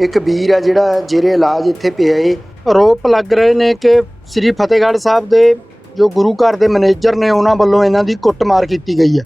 ਇੱਕ ਵੀਰ ਆ ਜਿਹੜਾ ਜਿਹੜੇ ਇਲਾਜ ਇੱਥੇ ਪਿਆ ਏ। ਆਰੋਪ ਲੱਗ ਰਹੇ ਨੇ ਕਿ ਸ੍ਰੀ ਫਤਿਹਗੜ੍ਹ ਸਾਹਿਬ ਦੇ ਜੋ ਗੁਰੂ ਘਰ ਦੇ ਮੈਨੇਜਰ ਨੇ ਉਹਨਾਂ ਵੱਲੋਂ ਇਹਨਾਂ ਦੀ ਕੁੱਟਮਾਰ ਕੀਤੀ ਗਈ ਹੈ।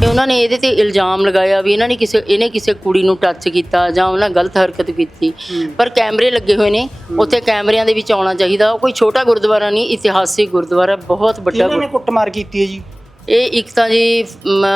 ਤੇ ਉਹਨਾਂ ਨੇ ਇਹਦੇ ਤੇ ਇਲਜ਼ਾਮ ਲਗਾਇਆ ਵੀ ਇਹਨਾਂ ਨੇ ਕਿਸੇ ਇਹਨੇ ਕਿਸੇ ਕੁੜੀ ਨੂੰ ਟੱਚ ਕੀਤਾ ਜਾਂ ਉਹਨਾਂ ਗਲਤ ਹਰਕਤ ਕੀਤੀ। ਪਰ ਕੈਮਰੇ ਲੱਗੇ ਹੋਏ ਨੇ। ਉੱਥੇ ਕੈਮਰਿਆਂ ਦੇ ਵਿੱਚ ਆਉਣਾ ਚਾਹੀਦਾ। ਉਹ ਕੋਈ ਛੋਟਾ ਗੁਰਦੁਆਰਾ ਨਹੀਂ ਇਤਿਹਾਸਿਕ ਗੁਰਦੁਆਰਾ ਬਹੁਤ ਵੱਡਾ ਕਿਹਨਾਂ ਨੇ ਕੁੱਟਮਾਰ ਕੀਤੀ ਹੈ ਜੀ? ਇਹ ਇੱਕ ਤਾਂ ਜੀ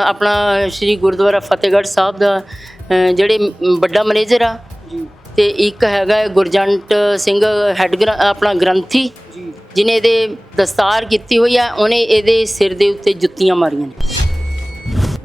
ਆਪਣਾ ਸ੍ਰੀ ਗੁਰਦੁਆਰਾ ਫਤਿਹਗੜ੍ਹ ਸਾਹਿਬ ਦਾ ਜਿਹੜੇ ਵੱਡਾ ਮੈਨੇਜਰ ਆ ਜੀ। ਤੇ ਇੱਕ ਹੈਗਾ ਹੈ ਗੁਰਜੰਟ ਸਿੰਘ ਹੈਡ ਗ੍ਰ- ਆਪਣਾ ਗ੍ਰੰਥੀ ਜੀ। ਜਿਨੇ ਇਹਦੇ ਦਸਤਾਰ ਕੀਤੀ ਹੋਈ ਆ ਉਹਨੇ ਇਹਦੇ ਸਿਰ ਦੇ ਉੱਤੇ ਜੁੱਤੀਆਂ ਮਾਰੀਆਂ ਨੇ।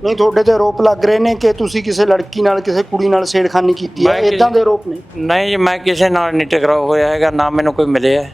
ਨਹੀਂ ਤੁਹਾਡੇ ਤੇ ਆਰੋਪ ਲੱਗ ਰਹੇ ਨੇ ਕਿ ਤੁਸੀਂ ਕਿਸੇ ਲੜਕੀ ਨਾਲ ਕਿਸੇ ਕੁੜੀ ਨਾਲ ਛੇੜਖਾਨੀ ਕੀਤੀ ਹੈ? ਮੈਂ ਇਦਾਂ ਦੇ ਆਰੋਪ ਨੇ? ਨਹੀਂ ਜੀ ਮੈਂ ਕਿਸੇ ਨਾਲ ਨਹੀਂ ਟਕਰਾਅ ਹੋਇਆ ਹੈਗਾ ਨਾ ਮੈਨੂੰ ਕੋਈ ਮਿਲਿਆ।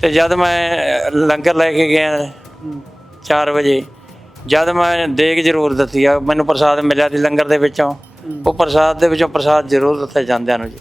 ਤੇ ਜਦ ਮੈਂ ਲੰਗਰ ਲੈ ਕੇ ਗਿਆ 4 ਵਜੇ ਜਦ ਮੈਂ ਦੇਗ ਜ਼ਰੂਰ ਦਿੱਤੀ ਆ ਮੈਨੂੰ ਪ੍ਰਸਾਦ ਮਿਲਿਆ ਸੀ ਲੰਗਰ ਦੇ ਵਿੱਚੋਂ। ਉਹ ਪ੍ਰਸਾਦ ਦੇ ਵਿੱਚੋਂ ਪ੍ਰਸਾਦ ਜ਼ਰੂਰ ਦਿੱਤੇ ਜਾਂਦਿਆਂ ਨੂੰ ਜੀ।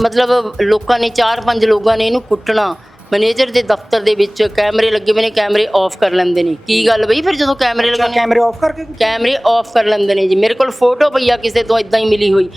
ਮਤਲਬ ਲੋਕਾਂ ਨੇ ਚਾਰ ਪੰਜ ਲੋਕਾਂ ਨੇ ਇਹਨੂੰ ਕੁੱਟਣਾ ਮੈਨੇਜਰ ਦੇ ਦਫ਼ਤਰ ਦੇ ਵਿੱਚ ਕੈਮਰੇ ਲੱਗੇ ਹੋਏ ਨੇ ਕੈਮਰੇ ਆਫ ਕਰ ਲੈਂਦੇ ਨੇ। ਕੀ ਗੱਲ ਬਈ ਫਿਰ ਜਦੋਂ ਕੈਮਰੇ ਲੱਗੇ ਨੇ ਕੈਮਰੇ ਆਫ ਕਰਕੇ ਕੈਮਰੇ ਆਫ ਕਰ ਲੈਂਦੇ ਨੇ ਜੀ। ਮੇਰੇ ਕੋਲ ਫੋਟੋ ਪਈ ਆ ਕਿਸੇ ਤੋਂ ਇਦਾਂ ਹੀ ਮਿਲੀ ਹੋਈ।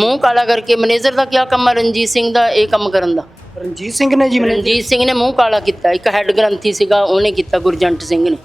ਮੂੰਹ ਕਾਲਾ ਕਰਕੇ ਮੈਨੇਜਰ ਦਾ ਕੀ ਕੰਮ ਰਣਜੀਤ ਸਿੰਘ ਦਾ ਇਹ ਕੰਮ ਕਰਨ ਦਾ। ਰਣਜੀਤ ਸਿੰਘ ਨੇ ਜੀ ਮੈਨੂੰ ਰਣਜੀਤ ਸਿੰਘ ਨੇ ਮੂੰਹ ਕਾਲਾ ਕੀਤਾ। ਇੱਕ ਹੈੱਡ ਗ੍ਰੰਥੀ ਸੀਗਾ ਉਹਨੇ ਕੀਤਾ ਗੁਰਜੰਟ ਸਿੰਘ ਨੇ।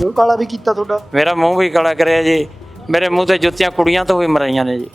ਮੂੰਹ ਕਾਲਾ ਵੀ ਕੀਤਾ ਤੁਹਾਡਾ? ਮੇਰਾ ਮੂੰਹ ਵੀ ਕਾਲਾ ਕਰਿਆ ਜੀ। ਮੇਰੇ ਮੂੰਹ ਤੇ ਜੁੱਤੀਆਂ ਕੁੜੀਆਂ ਤੋਂ ਵੀ ਮਰਾਈਆਂ ਨੇ ਜੀ।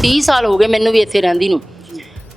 30 ਸਾਲ ਹੋ ਗਏ ਮੈਨੂੰ ਵੀ ਇੱਥੇ ਰਹਿੰਦੀ ਨੂੰ।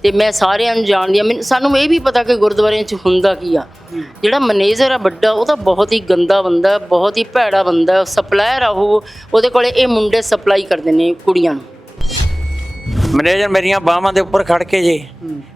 ਤੇ ਮੈਂ ਸਾਰਿਆਂ ਨੂੰ ਜਾਣਦੀ ਆ ਮੈਨੂੰ ਸਾਨੂੰ ਇਹ ਵੀ ਪਤਾ ਕਿ ਗੁਰਦੁਆਰਿਆਂ 'ਚ ਹੁੰਦਾ ਕੀ ਆ। ਜਿਹੜਾ ਮੈਨੇਜਰ ਆ ਵੱਡਾ ਉਹ ਤਾਂ ਬਹੁਤ ਹੀ ਗੰਦਾ ਬੰਦਾ ਹੈ, ਬਹੁਤ ਹੀ ਭੈੜਾ ਬੰਦਾ। ਹੈ, ਸਪਲਾਇਰ ਆ ਉਹ। ਉਹਦੇ ਕੋਲੇ ਇਹ ਮੁੰਡੇ ਸਪਲਾਈ ਕਰਦੇ ਨੇ ਕੁੜੀਆਂ ਨੂੰ। ਮੈਨੇਜਰ ਮੇਰੀਆਂ ਬਾਹਾਂ ਦੇ ਉੱਪਰ ਖੜ ਕੇ ਜੀ।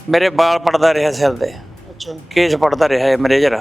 ਮੇਰੇ ਵਾਲ ਪੜਦਾ ਰਿਹਾ ਸਿਰ ਦੇ ਅੱਛਾ। ਕੇਸ ਪੜਦਾ ਰਿਹਾ ਇਹ ਮੈਨੇਜਰ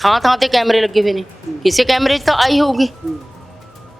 ਥਾਂ ਥਾਂ ਤੇ ਕੈਮਰੇ ਲੱਗੇ ਹੋਏ ਨੇ। ਕਿਸੇ ਕੈਮਰੇ 'ਚ ਤਾਂ ਆਈ ਹੋਊਗੀ।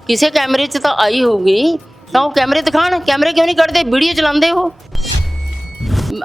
ਕਿਸੇ ਕੈਮਰੇ 'ਚ ਤਾਂ ਆਈ ਹੋਊਗੀ। ਤਾਂ ਉਹ ਕੈਮਰੇ ਦਿਖਾਣ। ਕੈਮਰੇ ਕਿਉਂ ਨਹੀਂ ਕੱਢਦੇ? ਵੀਡੀਓ ਚਲਾਉਂਦੇ ਉਹ।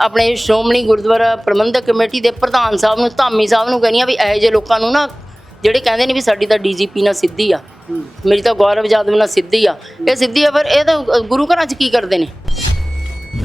ਆਪਣੇ ਸ਼੍ਰੋਮਣੀ ਗੁਰਦੁਆਰਾ ਪ੍ਰਬੰਧਕ ਕਮੇਟੀ ਦੇ ਪ੍ਰਧਾਨ ਸਾਹਿਬ ਨੂੰ ਧਾਮੀ ਸਾਹਿਬ ਨੂੰ ਕਹਿੰਦੀ ਆ ਵੀ ਇਹੋ ਜਿਹੇ ਲੋਕਾਂ ਨੂੰ ਨਾ ਜਿਹੜੇ ਕਹਿੰਦੇ ਨੇ ਵੀ ਸਾਡੀ ਤਾਂ ਡੀਜੀਪੀ ਨਾਲ ਸਿੱਧੀ ਆ। ਮੇਰੀ ਤਾਂ ਗੌਰਵ ਜਾਦਵ ਨਾਲ ਸਿੱਧੀ ਆ। ਇਹ ਸਿੱਧੀ ਆ ਪਰ ਇਹ ਤਾਂ ਗੁਰੂ ਘਰਾਂ 'ਚ ਕੀ ਕਰਦੇ ਨੇ?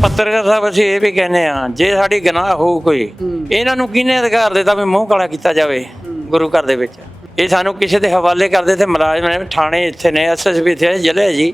ਪੱਤਰਕਾਰ ਸਾਹਿਬ ਅਸੀਂ ਇਹ ਵੀ ਕਹਿੰਦੇ ਆ ਜੇ ਸਾਡੀ ਗੁਨਾਹ ਹੋਊ ਕੋਈ ਇਹਨਾਂ ਨੂੰ ਕਿਹਨੇ ਅਧਿਕਾਰ ਦਿੱਤਾ ਵੀ ਮੂੰਹ ਕਾਲਾ ਕੀਤਾ ਜਾਵੇ? ਗੁਰੂ ਘਰ ਦੇ ਵਿੱਚ। ਇਹ ਸਾਨੂੰ ਕਿਸੇ ਦੇ ਹਵਾਲੇ ਕਰਦੇ ਤੇ ਮੁਲਾਜ਼ਮ ਨੇ ਥਾਣੇ ਇੱਥੇ ਨੇ ਐਸਐਸਪੀ ਇੱਥੇ ਜ਼ਿਲ੍ਹੇ ਜੀ।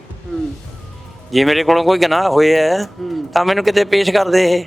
ਜੇ ਮੇਰੇ ਕੋਲੋਂ ਕੋਈ ਗੁਨਾਹ ਹੋਇਆ ਹੈ, ਤਾਂ ਮੈਨੂੰ ਕਿਤੇ ਪੇਸ਼ ਕਰਦੇ ਇਹ।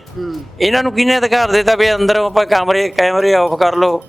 ਇਹਨਾਂ ਨੂੰ ਕਿਹਨੇ ਅਧਿਕਾਰ ਦਿੱਤਾ ਵੀ ਅੰਦਰ ਆਪਾਂ ਕੈਮਰੇ ਕੈਮਰੇ ਆਫ ਕਰ ਲਓ।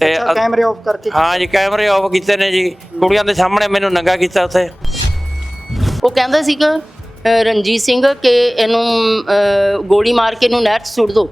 ਤੇ ਕੈਮਰੇ ਆਫ ਕਰਕੇ ਹਾਂ ਜੀ ਕੈਮਰੇ ਆਫ ਕੀਤੇ ਨੇ ਜੀ। ਕੁੜੀਆਂ ਦੇ ਸਾਹਮਣੇ ਮੈਨੂੰ ਨੰਗਾ ਕੀਤਾ ਉੱਥੇ। ਉਹ ਕਹਿੰਦਾ ਸੀਗਾ ਅ, ਰਣਜੀਤ ਸਿੰਘ ਕਿ ਇਹਨੂੰ ਗੋਲੀ ਮਾਰ ਕੇ ਇਹਨੂੰ ਨਹਿਰ 'ਚ ਸੁੱਟ ਦਿਓ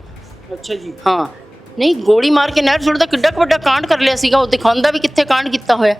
ਅੱਛਾ ਜੀ। ਹਾਂ। ਨਹੀਂ ਗੋਲੀ ਮਾਰ ਕੇ ਨਹਿਰ ਸੁੱਟਦਾ ਕਿੱਡਾ ਵੱਡਾ ਕਾਂਡ ਕਰ ਲਿਆ ਸੀਗਾ ਉਹ ਦਿਖਾਉਂਦਾ ਵੀ ਕਿੱਥੇ ਕਾਂਡ ਕੀਤਾ ਹੋਇਆ।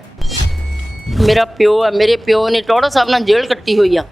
ਮੇਰਾ ਪਿਓ ਹੈ ਮੇਰੇ ਪਿਓ ਨੇ ਟੋੜਾ ਸਾਹਿਬ ਨਾਲ ਜੇਲ੍ਹ ਕੱਟੀ ਹੋਈ ਆ।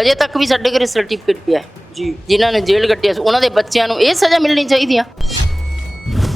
ਹਜੇ ਤੱਕ ਵੀ ਸਾਡੇ ਘਰੇ ਸਰਟੀਫਿਕੇਟ ਪਿਆ ਹੈ। ਜੀ। ਜਿਨ੍ਹਾਂ ਨੇ ਜੇਲ੍ਹ ਕੱਟਿਆ ਉਹਨਾਂ ਦੇ ਬੱਚਿਆਂ ਨੂੰ ਇਹ ਸਜ਼ਾ ਮਿਲਣੀ ਚਾਹੀਦੀ ਆ।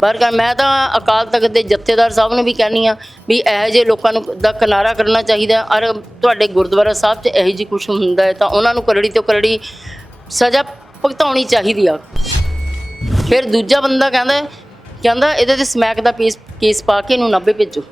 ਪਰ ਮੈਂ ਤਾਂ ਅਕਾਲ ਤਖਤ ਦੇ ਜਥੇਦਾਰ ਸਾਹਿਬ ਨੂੰ ਵੀ ਕਹਿੰਨੀ ਆ ਵੀ ਇਹੋ ਜਿਹੇ ਲੋਕਾਂ ਨੂੰ ਦਾ ਕਿਨਾਰਾ ਕਰਨਾ ਚਾਹੀਦਾ ਔਰ ਤੁਹਾਡੇ ਗੁਰਦੁਆਰਾ ਸਾਹਿਬ 'ਚ ਇਹੋ ਜਿਹੀ ਕੁਝ ਹੁੰਦਾ ਹੈ ਤਾਂ ਉਹਨਾਂ ਨੂੰ ਕਰੜੀ ਤੋਂ ਕਰੜੀ ਸਜ਼ਾ ਭੁਗਤਾਉਣੀ ਚਾਹੀਦੀ ਆ। ਫਿਰ ਦੂਜਾ ਬੰਦਾ ਕਹਿੰਦਾ ਕਹਿੰਦਾ ਇਹਦੇ ਤੇ ਸਮੈਕ ਦਾ ਪੀਸ ਕੇਸ ਪਾ ਕੇ ਇਹਨੂੰ ਨਾਭੇ ਭੇਜੋ।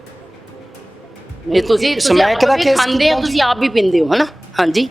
ਇਹ ਤੁਸੀਂ ਸਮੈਕ ਦਾ ਕੇਸ ਖਾਂਦੇ ਹੋ ਤੁਸੀਂ ਆਪ ਵੀ ਪੀਂਦੇ ਹੋ ਹਨਾ? ਹਾਂਜੀ।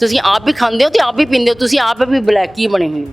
ਤੁਸੀਂ ਆਪ ਵੀ ਖਾਂਦੇ ਹੋ ਤੇ ਆਪ ਵੀ ਪੀਂਦੇ ਹੋ ਤੁਸੀਂ ਆਪ ਵੀ ਬਲੈਕ ਹੀ ਬਣੇ ਹੋਏ ਹੋ।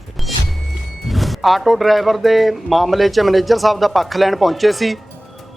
ਆਟੋ ਡਰਾਈਵਰ ਦੇ ਮਾਮਲੇ 'ਚ ਮੈਨੇਜਰ ਸਾਹਿਬ ਦਾ ਪੱਖ ਲੈਣ ਪਹੁੰਚੇ ਸੀ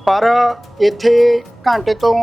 ਪਰ ਇੱਥੇ ਘੰਟੇ ਤੋਂ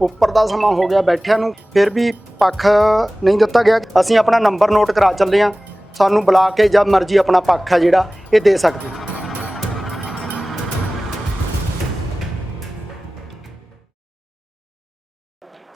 ਉੱਪਰ ਦਾ ਸਮਾਂ ਹੋ ਗਿਆ ਬੈਠਿਆਂ ਨੂੰ ਫਿਰ ਵੀ ਪੱਖ ਨਹੀਂ ਦਿੱਤਾ ਗਿਆ। ਅਸੀਂ ਆਪਣਾ ਨੰਬਰ ਨੋਟ ਕਰਾ ਚੱਲੇ ਹਾਂ ਸਾਨੂੰ ਬੁਲਾ ਕੇ ਜਦ ਮਰਜ਼ੀ ਆਪਣਾ ਪੱਖ ਹੈ ਜਿਹੜਾ ਇਹ ਦੇ ਸਕਦੇ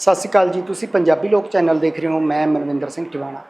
ਸਤਿ ਸ਼੍ਰੀ ਅਕਾਲ ਜੀ, ਤੁਸੀਂ ਪੰਜਾਬੀ ਲੋਕ ਚੈਨਲ ਦੇਖ ਰਹੇ ਹੋ, ਮੈਂ ਮਨਵਿੰਦਰ ਸਿੰਘ ਟਿਵਾਣਾ।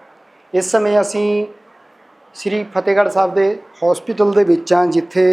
ਇਸ ਸਮੇਂ ਅਸੀਂ ਸ੍ਰੀ ਫਤਿਹਗੜ੍ਹ ਸਾਹਿਬ ਦੇ ਹਸਪੀਟਲ ਦੇ ਵਿੱਚ ਆ ਜਿੱਥੇ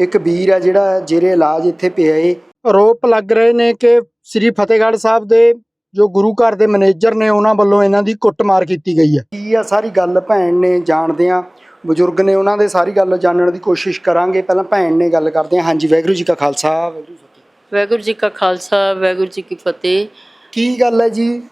ਇੱਕ ਵੀਰ ਆ ਜਿਹੜਾ ਜਿਹੜੇ ਇਲਾਜ ਇੱਥੇ ਪਿਆ ਏ। ਆਰੋਪ ਲੱਗ ਰਹੇ ਨੇ ਕਿ ਸ੍ਰੀ ਫਤਿਹਗੜ੍ਹ ਸਾਹਿਬ ਦੇ ਜੋ ਗੁਰੂ ਘਰ ਦੇ ਮੈਨੇਜਰ ਨੇ, ਉਹਨਾਂ ਵੱਲੋਂ ਇਹਨਾਂ ਦੀ ਕੁੱਟਮਾਰ ਕੀਤੀ ਗਈ ਹੈ। ਕੀ ਆ ਸਾਰੀ ਗੱਲ ਭੈਣ ਨੇ ਜਾਣਦੇ ਆ ਬਜ਼ੁਰਗ ਨੇ ਉਹਨਾਂ ਦੇ ਸਾਰੀ ਗੱਲ ਜਾਣਨ ਦੀ ਕੋਸ਼ਿਸ਼ ਕਰਾਂਗੇ। ਪਹਿਲਾਂ ਭੈਣ ਨੇ ਗੱਲ ਕਰਦੇ ਆ ਹਾਂਜੀ, ਵਾਹਿਗੁਰੂ ਜੀ ਕਾ ਖਾਲਸਾ, ਵਾਹਿਗੁਰੂ ਜੀ ਵਾਹਿਗੁਰੂ ਜੀ ਕਾ ਖਾਲਸਾ ਵਾਹਿਗੁਰੂ ਜੀ ਕੀ ਫਤਿਹ। ਕੀ ਗੱਲ ਹੈ ਜੀ?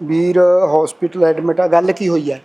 ਵੀਰ ਹਸਪੀਟਲ ਐਡਮਿਟ ਆ ਗੱਲ ਕੀ ਹੋਈ ਹੈ?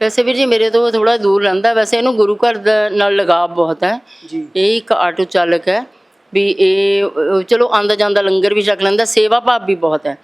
ਵੈਸੇ ਵੀਰ ਜੀ ਮੇਰੇ ਤੋਂ ਥੋੜਾ ਦੂਰ ਰਹਿੰਦਾ ਵੈਸੇ ਇਹਨੂੰ ਗੁਰੂ ਘਰ ਦਾ ਨਾਲ ਲਗਾਵ ਬਹੁਤ ਹੈ। ਜੀ। ਇਹ ਇੱਕ ਆਟੋ ਚਾਲਕ ਹੈ ਵੀ ਇਹ ਚਲੋ ਆਂਦਾ ਜਾਂਦਾ ਲੰਗਰ ਵੀ ਛਕ ਲੈਂਦਾ ਸੇਵਾ ਭਾਵ ਵੀ ਬਹੁਤ ਹੈ।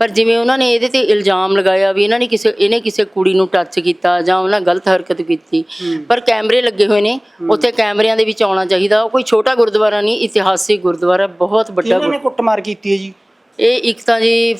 ਪਰ ਜਿਵੇਂ ਉਹਨਾਂ ਨੇ ਇਹਦੇ ਤੇ ਇਲਜ਼ਾਮ ਲਗਾਇਆ ਵੀ ਇਹਨਾਂ ਨੇ ਕਿਸੇ ਇਹਨੇ ਕਿਸੇ ਕੁੜੀ ਨੂੰ ਟੱਚ ਕੀਤਾ ਜਾਂ ਉਹਨਾਂ ਗਲਤ ਹਰਕਤ ਕੀਤੀ। ਪਰ ਕੈਮਰੇ ਲੱਗੇ ਹੋਏ ਨੇ। ਉੱਥੇ ਕੈਮਰਿਆਂ ਦੇ ਵਿੱਚ ਆਉਣਾ ਚਾਹੀਦਾ। ਉਹ ਕੋਈ ਛੋਟਾ ਗੁਰਦੁਆਰਾ ਨਹੀਂ ਇਤਿਹਾਸਿਕ ਗੁਰਦੁਆਰਾ ਬਹੁਤ ਵੱਡਾ ਕਿਹਨਾਂ ਨੇ ਕੁੱਟਮਾਰ ਕੀਤੀ ਹੈ ਜੀ? ਇਹ ਇੱਕ ਤਾਂ ਜੀ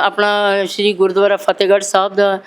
ਆਪਣਾ ਸ੍ਰੀ ਗੁਰਦੁਆਰਾ ਫਤਿਹਗੜ੍ਹ ਸਾਹਿਬ ਦਾ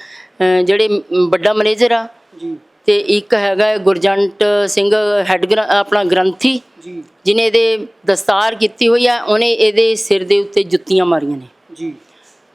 ਜਿਹੜੇ ਵੱਡਾ ਮੈਨੇਜਰ ਆ। ਜੀ। ਤੇ ਇੱਕ ਹੈਗਾ ਗੁਰਜੰਟ ਸਿੰਘ ਹੈਡ ਆਪਣਾ ਗ੍ਰੰਥੀ। ਜੀ। ਜਿਨੇ ਇਹਦੇ ਦਸਤਾਰ ਕੀਤੀ ਹੋਈ ਆ। ਉਹਨੇ ਇਹਦੇ ਸਿਰ ਦੇ ਉੱਤੇ ਜੁੱਤੀਆਂ ਮਾਰੀਆਂ ਨੇ। ਜੀ।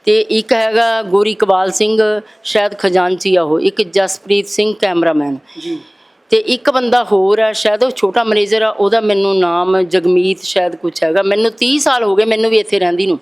ਤੇ ਇੱਕ ਹੈਗਾ ਗੋਰੀ ਇਕਬਾਲ ਸਿੰਘ ਸ਼ਾਇਦ ਖਜ਼ਾਨਚੀ ਆ ਉਹ ਇੱਕ ਜਸਪ੍ਰੀਤ ਸਿੰਘ ਕੈਮਰਾਮੈਨ। ਜੀ। ਤੇ ਇੱਕ ਬੰਦਾ ਹੋਰ ਆ ਸ਼ਾਇਦ ਉਹ ਛੋਟਾ ਮੈਨੇਜਰ ਆ ਉਹਦਾ ਮੈਨੂੰ ਨਾਮ ਜਗਮੀਤ ਸ਼ਾਇਦ ਕੁਛ ਹੈਗਾ। ਮੈਨੂੰ 30 ਸਾਲ ਹੋ ਗਏ ਮੈਨੂੰ ਵੀ ਇੱਥੇ ਰਹਿੰਦੀ ਨੂੰ।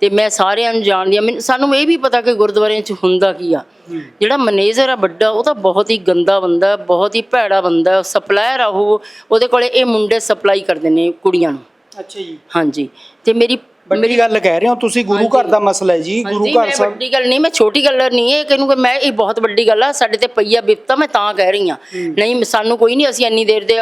ਤੇ ਮੈਂ ਸਾਰਿਆਂ ਨੂੰ ਜਾਣਦੀ ਆ ਸਾਨੂੰ ਇਹ ਵੀ ਪਤਾ ਕਿ ਗੁਰਦੁਆਰਿਆਂ 'ਚ ਹੁੰਦਾ ਕੀ ਆ। ਜਿਹੜਾ ਮੈਨੇਜਰ ਆ ਵੱਡਾ ਉਹ ਤਾਂ ਬਹੁਤ ਹੀ ਗੰਦਾ ਬੰਦਾ ਬਹੁਤ ਹੀ ਭੈੜਾ ਬੰਦਾ। ਸਪਲਾਇਰ ਆ ਉਹ ਉਹਦੇ ਕੋਲੇ ਇਹ ਮੁੰਡੇ ਸਪਲਾਈ ਕਰਦੇ ਨੇ ਕੁੜੀਆਂ ਨੂੰ। ਅੱਛਾ ਜੀ। ਹਾਂਜੀ। ਤੇ ਮੇਰੀ ਮੇਰੀ ਗੱਲ ਕਹਿ ਰਹੇ ਹੋ ਤੁਸੀਂ ਗੁਰੂ ਘਰ ਦਾ ਮਸਲਾ ਹੈ ਜੀ ਗੁਰੂ ਘਰ ਮੈਂ ਸਾਹਿਬ ਵੱਡੀ ਗੱਲ ਨਹੀਂ ਮੈਂ ਛੋਟੀ ਗੱਲ ਨਹੀਂ ਹੈ ਕਿਹਨੂੰ ਕਿ ਮੈਂ ਇਹ ਬਹੁਤ ਵੱਡੀ ਗੱਲ ਆ ਸਾਡੇ ਤੇ ਪਈਆ ਬਿਪਤਾ ਮੈਂ ਤਾਂ ਕਹਿ ਰਹੀ ਆ ਨਹੀਂ ਸਾਨੂੰ ਕੋਈ ਨਹੀਂ ਅਸੀਂ ਇੰਨੀ ਦੇਰ ਦੇ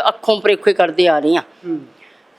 ਅੱਖੋਂ ਪ੍ਰੇਖੇ ਕਰਦੇ ਆ ਰਹੇ ਆ।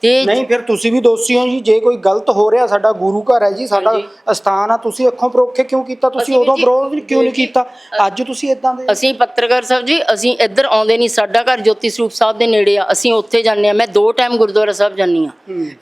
ਤੇ ਨਹੀਂ ਫਿਰ ਤੁਸੀਂ ਵੀ ਦੋਸ਼ੀ ਹੋ ਜੀ। ਜੇ ਕੋਈ ਗਲਤ ਹੋ ਰਿਹਾ ਸਾਡਾ ਗੁਰੂ ਘਰ ਹੈ ਜੀ ਸਾਡਾ ਅਸਥਾਨ ਆ ਤੁਸੀਂ ਅੱਖੋਂ ਪਰੋਖੇ ਕਿਉਂ ਕੀਤਾ? ਤੁਸੀਂ ਉਦੋਂ ਵਿਰੋਧ ਕਿਉਂ ਨਹੀਂ ਕੀਤਾ? ਅੱਜ ਤੁਸੀਂ ਇਦਾਂ ਦੇ ਅਸੀਂ ਪੱਤਰਕਾਰ ਸਾਹਿਬ ਜੀ ਅਸੀਂ ਇੱਧਰ ਆਉਂਦੇ ਨਹੀਂ। ਸਾਡਾ ਘਰ ਜੋਤੀ ਸਰੂਪ ਸਾਹਿਬ ਦੇ ਨੇੜੇ ਆ। ਅਸੀਂ ਉੱਥੇ ਜਾਂਦੇ ਆ ਮੈਂ ਦੋ ਟਾਈਮ ਗੁਰਦੁਆਰਾ ਸਾਹਿਬ ਜਾਂਦੀ ਆ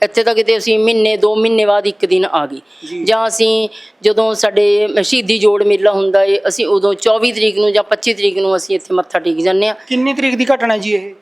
ਇੱਥੇ ਤਾਂ ਕਿਤੇ ਅਸੀਂ ਮਹੀਨੇ ਦੋ ਮਹੀਨੇ ਬਾਅਦ ਇੱਕ ਦਿਨ ਆ ਗਈ ਜਾਂ। ਅਸੀਂ ਜਦੋਂ ਸਾਡੇ ਸ਼ਹੀਦੀ ਜੋੜ ਮੇਲਾ ਹੁੰਦਾ ਏ ਅਸੀਂ ਉਦੋਂ 24 ਤਰੀਕ ਨੂੰ ਜਾਂ 25 ਤਰੀਕ ਨੂੰ ਅਸੀਂ ਇੱਥੇ ਮੱਥਾ ਟੇਕ ਜਾਂਦੇ ਆ ਕਿੰਨੀ ਤਰੀਕ ਦੀ ਘਟਨਾ ਜੀ ਇਹ?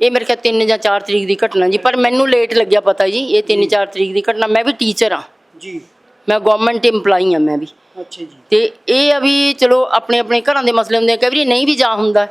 ਇਹ ਮੇਰੇ ਖਿਆਲ 3 ਜਾਂ 4 ਤਰੀਕ ਦੀ ਘਟਨਾ ਜੀ ਪਰ ਮੈਨੂੰ ਲੇਟ ਲੱਗਿਆ ਪਤਾ ਜੀ ਇਹ 3-4 ਤਰੀਕ ਦੀ ਘਟਨਾ ਮੈਂ ਵੀ ਟੀਚਰ ਆ ਜੀ। ਮੈਂ ਗਵਰਨਮੈਂਟ EMPLOYE ਆ ਮੈਂ ਵੀ। ਅੱਛਾ ਜੀ। ਤੇ ਇਹ ਆ ਵੀ ਚਲੋ ਆਪਣੇ ਆਪਣੇ ਘਰਾਂ ਦੇ ਮਸਲੇ ਹੁੰਦੇ ਆ ਕਈ ਵਾਰੀ ਨਹੀਂ ਵੀ ਜਾ ਹੁੰਦਾ।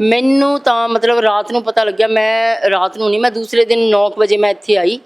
ਮੈਨੂੰ ਤਾਂ ਮਤਲਬ ਰਾਤ ਨੂੰ ਪਤਾ ਲੱਗਿਆ ਮੈਂ ਰਾਤ ਨੂੰ ਨਹੀਂ ਮੈਂ ਦੂਸਰੇ ਦਿਨ 9 ਵਜੇ ਮੈਂ ਇੱਥੇ ਆਈ।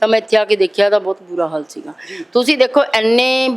ਤਾਂ ਮੈਂ ਇੱਥੇ ਆ ਕੇ ਦੇਖਿਆ ਤਾਂ ਬਹੁਤ ਬੁਰਾ ਹਾਲ ਸੀਗਾ। ਤੁਸੀਂ ਦੇਖੋ ਐਨੇ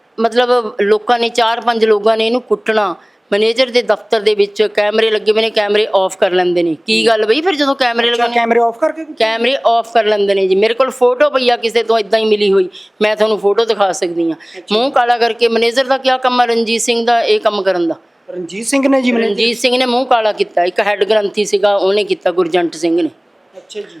ਮਤਲਬ ਲੋਕਾਂ ਨੇ 4-5 ਲੋਕਾਂ ਨੇ ਇਹਨੂੰ ਕੁੱਟਣਾ ਮੈਨੇਜਰ ਦੇ ਦਫ਼ਤਰ ਦੇ ਵਿੱਚ ਕੈਮਰੇ ਲੱਗੇ ਹੋਏ ਨੇ ਕੈਮਰੇ ਆਫ ਕਰ ਲੈਂਦੇ ਨੇ। ਕੀ ਗੱਲ ਬਈ ਫਿਰ ਜਦੋਂ ਕੈਮਰੇ ਅੱਛਾ ਲੱਗੇ ਕੈਮਰੇ ਆਫ ਕਰਕੇ? ਕੈਮਰੇ ਆਫ ਕਰ ਲੈਂਦੇ ਨੇ ਜੀ। ਮੇਰੇ ਕੋਲ ਫੋਟੋ ਪਈ ਆ ਕਿਸੇ ਤੋਂ ਇਦਾਂ ਹੀ ਮਿਲੀ ਹੋਈ। ਮੈਂ ਤੁਹਾਨੂੰ ਫੋਟੋ ਦਿਖਾ ਸਕਦੀ ਆ ਮੂੰਹ ਕਾਲਾ ਕਰਕੇ ਮੈਨੇਜਰ ਦਾ ਕੀ ਕੰਮ ਆ? ਰਣਜੀਤ ਸਿੰਘ ਦਾ ਇਹ ਕੰਮ ਕਰਨ ਦਾ। ਰਣਜੀਤ ਸਿੰਘ ਨੇ ਜੀ ਮੈਨੂੰ ਰਣਜੀਤ ਸਿੰਘ ਨੇ ਮੂੰਹ ਕਾਲਾ ਕੀਤਾ। ਇੱਕ ਹੈੱਡ ਗ੍ਰੰਥੀ ਸੀਗਾ ਉਹਨੇ ਕੀਤਾ ਗੁਰਜੰਟ ਸਿੰਘ ਨੇ। ਅੱਛਾ ਜੀ।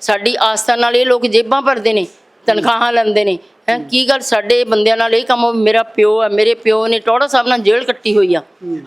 ਸਾਡੀ ਆਸਥਾ ਨਾਲ ਇਹ ਲੋਕ ਜੇਬਾਂ ਭਰਦੇ ਨੇ। ਤਨਖਾਹਾਂ ਲੈਂਦੇ ਨੇ ਹੈ? ਕੀ ਗੱਲ? ਸਾਡੇ ਬੰਦਿਆਂ ਨਾਲ ਇਹ ਕੰਮ ਮੇਰਾ ਪਿਓ ਆ ਮੇਰੇ ਪਿਓ ਨੇ ਟੋੜਾ ਸਾਹਿਬ ਨਾਲ ਜੇਲ੍ਹ ਕੱਟੀ ਹੋਈ ਆ।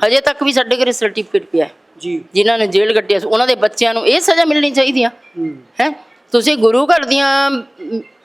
ਹਜੇ ਤੱਕ ਵੀ ਸਾਡੇ ਘਰੇ ਸਰਟੀਫਿਕੇਟ ਪਿਆ ਹੈ। ਜੀ। ਜਿਨ੍ਹਾਂ ਨੇ ਜੇਲ੍ਹ ਕੱਟਿਆ ਸੀ ਉਹਨਾਂ ਦੇ ਬੱਚਿਆਂ ਨੂੰ ਇਹ ਸਜ਼ਾ ਮਿਲਣੀ ਚਾਹੀਦੀ ਆ। ਹੂੰ। ਹੈ? ਤੁਸੀਂ ਗੁਰੂ ਘਰ ਦੀਆਂ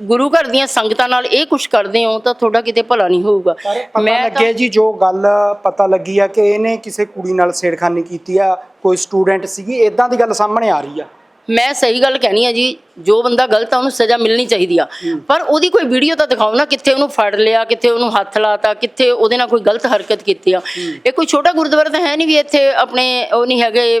ਗੁਰੂ ਘਰ ਦੀਆਂ ਸੰਗਤਾਂ ਨਾਲ ਇਹ ਕੁਝ ਕਰਦੇ ਹੋ ਤਾਂ ਤੁਹਾਡਾ ਕਿਤੇ ਭਲਾ ਨਹੀਂ ਹੋਊਗਾ। ਮੈਂ ਤਾਂ ਲੱਗਿਆ ਜੀ ਜੋ ਗੱਲ ਪਤਾ ਲੱਗੀ ਆ ਕਿ ਇਹਨੇ ਕਿਸੇ ਕੁੜੀ ਨਾਲ ਛੇੜਖਾਨੀ ਕੀਤੀ ਆ ਕੋਈ ਸਟੂਡੈਂਟ ਸੀਗੀ ਇਦਾਂ ਦੀ ਗੱਲ ਸਾਹਮਣੇ ਆ ਰਹੀ ਆ। ਮੈਂ ਸਹੀ ਗੱਲ ਕਹਿਣੀ ਆ ਜੀ ਜੋ ਬੰਦਾ ਗਲਤ ਆ ਉਹਨੂੰ ਸਜ਼ਾ ਮਿਲਣੀ ਚਾਹੀਦੀ ਆ। ਪਰ ਉਹਦੀ ਕੋਈ ਵੀਡੀਓ ਤਾਂ ਦਿਖਾਓ ਨਾ ਕਿੱਥੇ ਉਹਨੂੰ ਫੜ ਲਿਆ ਕਿੱਥੇ ਉਹਨੂੰ ਹੱਥ ਲਾਤਾ ਕਿੱਥੇ ਉਹਦੇ ਨਾਲ ਕੋਈ ਗਲਤ ਹਰਕਤ ਕੀਤੀ ਆ। ਇਹ ਕੋਈ ਛੋਟਾ ਗੁਰਦੁਆਰਾ ਤਾਂ ਹੈ ਨਹੀਂ ਵੀ ਇੱਥੇ ਆਪਣੇ ਉਹ ਨਹੀਂ ਹੈਗੇ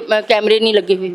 ਕੈਮਰੇ ਨਹੀਂ ਲੱਗੇ ਹੋਏ।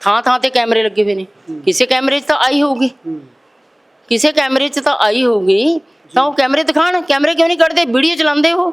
ਥਾਂ ਥਾਂ ਤੇ ਕੈਮਰੇ ਲੱਗੇ ਹੋਏ ਨੇ। ਕਿਸੇ ਕੈਮਰੇ 'ਚ ਤਾਂ ਆਈ ਹੋਊਗੀ। ਕਿਸੇ ਕੈਮਰੇ 'ਚ ਤਾਂ ਆਈ ਹੋਊਗੀ। ਤਾਂ ਉਹ ਕੈਮਰੇ ਦਿਖਾਣ ਕੈਮਰੇ ਕਿਉਂ ਨਹੀਂ ਕੱਢਦੇ? ਵੀਡੀਓ ਚਲਾਉਂਦੇ ਉਹ।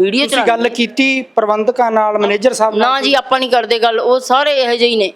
ਵੀਡੀਓ ਤੁਸੀਂ ਚਲਾ ਗੱਲ ਕੀਤੀ ਪ੍ਰਬੰਧਕਾਂ ਨਾਲ ਮੈਨੇਜਰ ਸਾਹਿਬ ਨਾਲ ਨਾ ਜੀ ਆਪਾਂ ਨਹੀਂ ਕਰਦੇ ਗੱਲ। ਉਹ ਸਾਰੇ ਇਹੋ ਜਿਹੇ ਹੀ ਨੇ।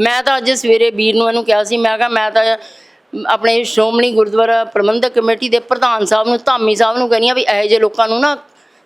ਮੈਂ ਤਾਂ ਅੱਜ ਸਵੇਰੇ ਵੀਰ ਨੂੰ ਇਹਨੂੰ ਕਿਹਾ ਸੀ ਮੈਂ ਕਿਹਾ ਮੈਂ ਤਾਂ ਆਪਣੇ ਸ਼੍ਰੋਮਣੀ ਗੁਰਦੁਆਰਾ ਪ੍ਰਬੰਧਕ ਕਮੇਟੀ ਦੇ ਪ੍ਰਧਾਨ ਸਾਹਿਬ ਨੂੰ ਧਾਮੀ ਸਾਹਿਬ ਨੂੰ ਕਹਿੰਦੀ ਆ ਵੀ ਇਹੋ ਜਿਹੇ ਲੋਕਾਂ ਨੂੰ ਨਾ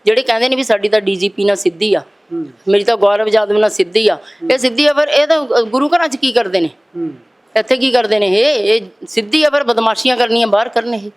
ਜਿਹੜੇ ਕਹਿੰਦੇ ਨੇ ਵੀ ਸਾਡੀ ਤਾਂ ਡੀਜੀਪੀ ਨਾਲ ਸਿੱਧੀ ਆ ਮੇਰੀ ਤਾਂ ਗੌਰਵ ਜਾਦਵ ਨਾਲ ਸਿੱਧੀ ਆ। ਇਹ ਸਿੱਧੀ ਆ ਪਰ ਇਹ ਤਾਂ ਗੁਰੂ ਘਰਾਂ 'ਚ ਕੀ ਕਰਦੇ ਨੇ? ਇੱਥੇ ਕੀ ਕਰਦੇ ਨੇ ਇਹ? ਇਹ ਸਿੱਧੀ ਆ ਪਰ ਬਦਮਾਸ਼ੀਆਂ ਕਰਨੀਆਂ ਬਾਹਰ ਕਰਨ ਇਹ।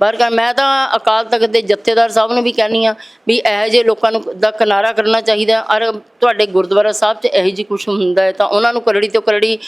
ਬਾਹਰ ਕਰ ਮੈਂ ਤਾਂ ਅਕਾਲ ਤਖਤ ਦੇ ਜਥੇਦਾਰ ਸਾਹਿਬ ਨੂੰ ਵੀ ਕਹਿੰਨੀ ਆ ਵੀ ਇਹੋ ਜਿਹੇ ਲੋਕਾਂ ਨੂੰ ਦਾ ਕਿਨਾਰਾ ਕਰਨਾ ਚਾਹੀਦਾ ਔਰ ਤੁਹਾਡੇ ਗੁਰਦੁਆਰਾ ਸਾਹਿਬ 'ਚ ਇਹੋ ਜਿਹੀ ਕੁਝ ਹੁੰਦਾ ਹੈ ਤਾਂ ਉਹਨਾਂ ਨੂੰ ਕਰੜੀ ਤੋਂ ਕਰੜੀ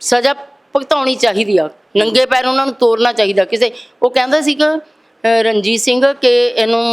ਸਜ਼ਾ ਭੁਗਤਾਉਣੀ ਚਾਹੀਦੀ ਆ। ਨੰਗੇ ਪੈਰ ਉਹਨਾਂ ਨੂੰ ਤੋੜਨਾ ਚਾਹੀਦਾ। ਕਿਸੇ ਉਹ ਕਹਿੰਦਾ ਸੀਗਾ ਰਣਜੀਤ ਸਿੰਘ ਕਿ ਇਹਨੂੰ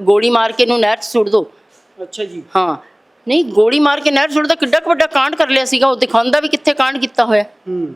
ਗੋਲੀ ਮਾਰ ਕੇ ਇਹਨੂੰ ਨਹਿਰ 'ਚ ਸੁੱਟ ਦਿਓ ਅੱਛਾ ਜੀ। ਹਾਂ। ਨਹੀਂ ਗੋਲੀ ਮਾਰ ਕੇ ਨਹਿਰ 'ਚ ਸੁੱਟ ਤਾਂ ਕਿੱਡਾ ਵੱਡਾ ਕਾਂਡ ਕਰ ਲਿਆ ਸੀਗਾ। ਉਹ ਦਿਖਾਉਂਦਾ ਵੀ ਕਿੱਥੇ ਕਾਂਡ ਕੀਤਾ ਹੋਇਆ। ਹੂੰ।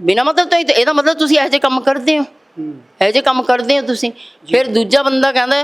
ਬਿਨਾ ਮਤਲਬ ਤੋਂ ਇਹ- ਇਹਦਾ ਮਤਲਬ ਤੁਸੀਂ ਇਹੋ ਜਿਹੇ ਕੰਮ ਕਰਦੇ ਹੂੰ। ਇਹੋ ਜਿਹੇ ਕੰਮ ਕਰਦੇ ਹੋ ਤੁਸੀਂ? ਫਿਰ ਦੂਜਾ ਬੰਦਾ ਕਹਿੰਦਾ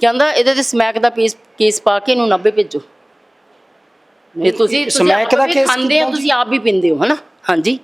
ਕਹਿੰਦਾ ਇਹਦੇ ਤੇ ਸਮੈਕ ਦਾ ਪੀਸ ਕੇਸ ਪਾ ਕੇ ਇਹਨੂੰ 90 ਭੇਜੋ। ਇਹ ਤੁਸੀਂ ਸਮੈਕ ਦਾ ਕੇਸ ਖਾਂਦੇ ਹੋ ਤੁਸੀਂ ਆਪ ਵੀ ਪੀਂਦੇ ਹੋ ਹਨਾ? ਹਾਂਜੀ।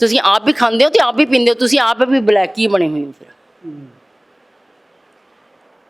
ਤੁਸੀਂ ਆਪ ਵੀ ਖਾਂਦੇ ਹੋ ਤੇ ਆਪ ਵੀ ਪੀਂਦੇ ਹੋ ਤੁਸੀਂ ਆਪ ਵੀ ਬਲੈਕ ਬਣੇ ਹੋਏ ਹੋ ਫਿਰ।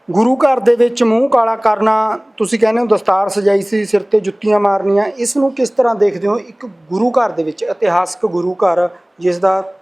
ਗੁਰੂ ਘਰ ਦੇ ਵਿੱਚ ਮੂੰਹ ਕਾਲਾ ਕਰਨਾ ਤੁਸੀਂ ਕਹਿੰਦੇ ਹੋ ਦਸਤਾਰ ਸਜਾਈ ਸੀ ਸਿਰ ਤੇ ਜੁੱਤੀਆਂ ਮਾਰਨੀਆਂ ਇਸ ਨੂੰ ਕਿਸ ਤਰ੍ਹਾਂ ਦੇਖਦੇ ਹੋ? ਇੱਕ ਗੁਰੂ ਘਰ ਦੇ ਵਿੱਚ ਇਤਿਹਾਸਕ ਗੁਰੂ ਘਰ ਜਿਸ ਦਾ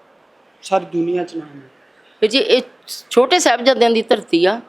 ਸਾਰੀ ਦੁਨੀਆ 'ਚ ਨਾਮ ਹੈ। ਵੀ ਜੀ ਇਹ ਛੋਟੇ ਸਾਹਿਬਜ਼ਾਦਿਆਂ ਦੀ ਧਰਤੀ ਆ।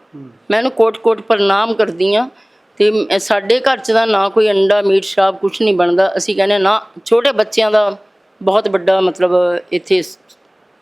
ਮੈਂ ਇਹਨੂੰ ਕੋਟ-ਕੋਟ ਪ੍ਰਣਾਮ ਕਰਦੀ ਆ ਤੇ ਸਾਡੇ ਘਰ 'ਚ ਦਾ ਨਾ ਕੋਈ ਅੰਡਾ ਮੀਟ ਸ਼ਰਾਬ ਕੁਝ ਨਹੀਂ ਬਣਦਾ। ਅਸੀਂ ਕਹਿੰਦੇ ਨਾ ਛੋਟੇ ਬੱਚਿਆਂ ਦਾ ਬਹੁਤ ਵੱਡਾ ਮਤਲਬ ਇੱਥੇ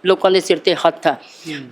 ਲੋਕਾਂ ਦੇ ਸਿਰ ਤੇ ਹੱਥ ਆ।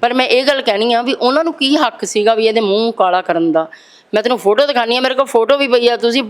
ਪਰ ਮੈਂ ਇਹ ਗੱਲ ਕਹਿਣੀ ਆ ਵੀ ਉਹਨਾਂ ਨੂੰ ਕੀ ਹੱਕ ਸੀਗਾ ਵੀ ਇਹਦੇ ਮੂੰਹ ਕਾਲਾ ਕਰਨ ਦਾ? ਮੈਂ ਤੈਨੂੰ ਫੋਟੋ ਦਿਖਾਣੀ ਆ ਮੇਰੇ ਕੋਲ ਫੋਟੋ ਵੀ ਪਈ ਆ। ਤੁਸੀਂ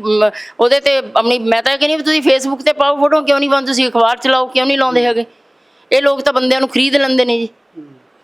ਉਹਦੇ ਤੇ ਆਪਣੀ ਮੈਂ ਤਾਂ ਇਹ ਕਹਿੰਦੀ ਤੁਸੀਂ ਫੇਸਬੁੱਕ ਤੇ ਪਾਓ ਫੋਟੋ ਕਿਉਂ ਨਹੀਂ ਪਾਉਂਦੇ? ਤੁਸੀਂ ਅਖਬਾਰ ਚਲਾਓ ਕਿਉਂ ਨਹੀਂ ਲਾਉਂਦੇ ਹੈਗੇ? ਇਹ ਲੋਕ ਤਾਂ ਬੰਦਿਆਂ ਨੂੰ ਖਰੀਦ ਲੈਂਦੇ ਨੇ ਜੀ।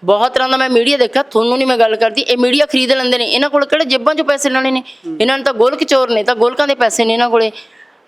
ਬਹੁਤ ਤਰ੍ਹਾਂ ਦਾ ਮੈਂ ਮੀਡੀਆ ਦੇਖਿਆ, ਤੁਹਾਨੂੰ ਨਹੀਂ ਮੈਂ ਗੱਲ ਕਰਦੀ, ਇਹ ਮੀਡੀਆ ਖਰੀਦ ਲੈਂਦੇ ਨੇ। ਇਹਨਾਂ ਕੋਲ ਕਿਹੜੇ ਜੇਬਾਂ 'ਚੋਂ ਪੈਸੇ ਲੈਣੇ ਨੇ? ਇਹਨਾਂ ਨੂੰ ਤਾਂ ਗੋਲਕ ਚੋਰ ਨੇ, ਤਾਂ ਗੋਲਕਾਂ ਦੇ ਪੈਸੇ ਨੇ ਇਹਨਾਂ ਕੋਲੇ।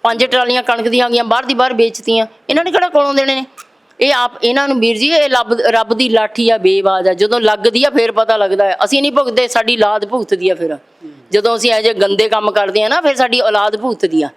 ਪੰਜ ਟਰਾਲੀਆਂ ਕਣਕ ਦੀਆਂ ਆ ਗਈਆਂ ਬਾਹਰ ਦੀ ਬਾਹਰ ਵੇਚਤੀਆਂ। ਇਹਨਾਂ ਨੇ ਕਿਹੜਾ ਕੋਲੋਂ ਦੇਣੇ ਨੇ? ਇਹ ਆਪ, ਇਹਨਾਂ ਨੂੰ ਵੀਰ ਜੀ, ਇਹ ਰੱਬ ਰੱਬ ਦੀ ਲਾਠੀ ਆ, ਬੇਵਾਜ ਆ। ਜਦੋਂ ਲੱਗਦੀ ਆ, ਫੇਰ ਪਤਾ ਲੱਗਦਾ ਹੈ। ਅਸੀਂ ਨਹੀਂ ਭੁਗਤਦੇ, ਸਾਡੀ ਔਲਾਦ ਭੁਗਤਦੀ ਆ ਫਿਰ। ਜਦੋਂ ਅਸੀਂ ਇਹ ਜਿਹੇ ਗੰਦੇ ਕੰਮ ਕਰਦੇ ਆ ਨਾ, ਫਿਰ ਸਾਡੀ ਔਲਾਦ ਭੁਗਤਦੀ ਆ।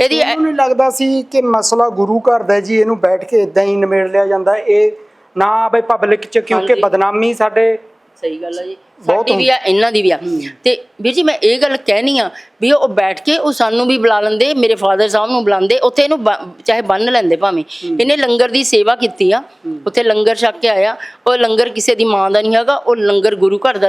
ਇਹਦੀ ਮੈਨੂੰ ਨਹੀਂ ਲੱਗਦਾ ਸੀ ਕਿ ਮਸਲਾ ਗੁਰੂ ਘਰ ਦਾ ਜੀ, ਇਹਨੂੰ ਬੈਠ ਕੇ ਇਦਾਂ ਹੀ ਨਿਮੇੜ ਲਿਆ ਜਾਂਦਾ। ਇਹ ਨਾ ਆਵੇ ਪਬਲਿਕ ਚ ਕਿਉਂਕਿ ਹਾਂਜੀ। ਬਦਨਾਮੀ ਸਾਡੇ ਸਹੀ ਗੱਲ ਆ ਜੀ। ਬਹੁਤ ਸਾਡੀ ਵੀ ਆ ਇਹਨਾਂ ਦੀ ਵੀ ਆ। ਤੇ ਵੀਰ ਜੀ ਮੈਂ ਇਹ ਗੱਲ ਕਹਿਣੀ ਆ ਵੀ ਉਹ ਬੈਠ ਕੇ ਉਹ ਸਾਨੂੰ ਵੀ ਬੁਲਾ ਲੈਂਦੇ ਮੇਰੇ ਫਾਦਰ ਸਾਹਿਬ ਨੂੰ ਬੁਲਾਉਂਦੇ ਉੱਥੇ ਇਹਨੂੰ ਬ- ਚਾਹੇ ਬੰਨ ਲੈਂਦੇ ਭਾਵੇਂ। ਇਹਨੇ ਲੰਗਰ ਦੀ ਸੇਵਾ ਕੀਤੀ ਆ। ਉੱਥੇ ਲੰਗਰ ਛਕ ਕੇ ਆਇਆ। ਉਹ ਲੰਗਰ ਕਿਸੇ ਦੀ ਮਾਂ ਦਾ ਨਹੀਂ ਹੈਗਾ ਉਹ ਲੰਗਰ ਗੁਰੂ ਘਰ ਦਾ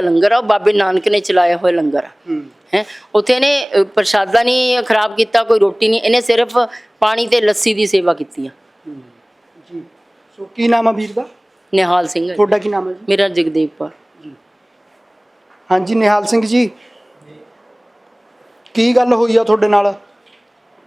ਲੰਗਰ ਆ। ਉਹ ਬਾਬੇ ਨਾਨਕ ਨੇ ਚਲਾਇਆ ਹੋਇਆ ਲੰਗਰ ਆ। ਹੂੰ। ਹੈ? ਉੱਥੇ ਇਹਨੇ ਅ, ਪ੍ਰਸ਼ਾਦਾ ਨਹੀਂ ਖਰਾਬ ਕੀਤਾ ਕੋਈ ਰੋਟੀ ਨਹੀਂ ਇਹਨੇ ਸਿਰਫ ਪਾਣੀ ਤੇ ਲੱਸੀ ਦੀ ਸੇਵਾ ਕੀਤੀ ਆ। ਸੋ ਕੀ ਨਾਮ ਆ ਵੀਰ ਦਾ? ਨਿਹਾਲ ਸਿੰਘ ਹੈ। ਤੁਹਾਡਾ ਕੀ ਨਾਮ ਹੈ ਜੀ? ਮੇਰਾ ਜਗਦੇਵ ਕੌਰ। ਹਾਂਜੀ ਨਿਹਾਲ ਸਿੰਘ ਜੀ। ਕੀ ਗੱਲ ਹੋਈ ਆ ਤੁਹਾਡੇ ਨਾਲ?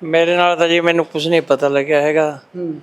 ਮੇਰੇ ਨਾਲ ਤਾਂ ਜੀ ਮੈਨੂੰ ਕੁਝ ਨਹੀਂ ਪਤਾ ਲੱਗਿਆ ਹੈਗਾ। ਹੂੰ।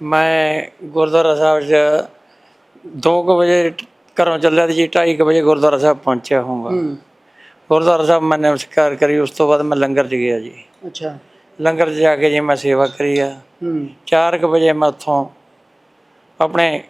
ਮੈਂ ਗੁਰਦੁਆਰਾ ਸਾਹਿਬ 'ਚ 2 ਵਜੇ ਘਰੋਂ ਚੱਲਿਆ ਤੇ ਜੀ 2:30 ਵਜੇ ਗੁਰਦੁਆਰਾ ਸਾਹਿਬ ਪਹੁੰਚਿਆ ਹੋਊਗਾ। ਹੂੰ। ਗੁਰਦੁਆਰਾ ਸਾਹਿਬ ਮੈਂ ਨਮਸਕਾਰ ਕਰੀ ਉਸ ਤੋਂ ਬਾਅਦ ਮੈਂ ਲੰਗਰ 'ਚ ਗਿਆ ਜੀ। ਅੱਛਾ। ਲੰਗਰ 'ਚ ਜਾ ਕੇ ਜੀ ਮੈਂ ਸੇਵਾ ਕਰੀ ਆ। ਹੂੰ। 4 ਵਜੇ ਮੈਂ ਉੱਥੋਂ ਆਪਣੇ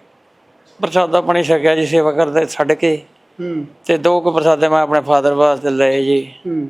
ਪ੍ਰਸ਼ਾਦਾ ਪਾਣੀ ਛਕਿਆ ਜੀ ਸੇਵਾ ਕਰਦੇ ਛੱਡ ਕੇ। ਹੂੰ। ਤੇ ਦੋ ਕੁ ਪ੍ਰਸਾਦੇ ਮੈਂ ਆਪਣੇ ਫਾਦਰ ਵਾਸਤੇ ਲਏ ਜੀ। ਹੂੰ।